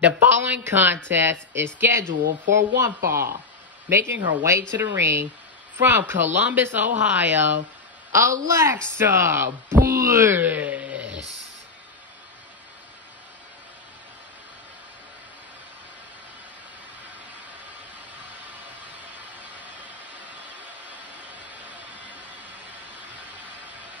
The following contest is scheduled for one fall. Making her way to the ring from Columbus, Ohio, Alexa Bliss.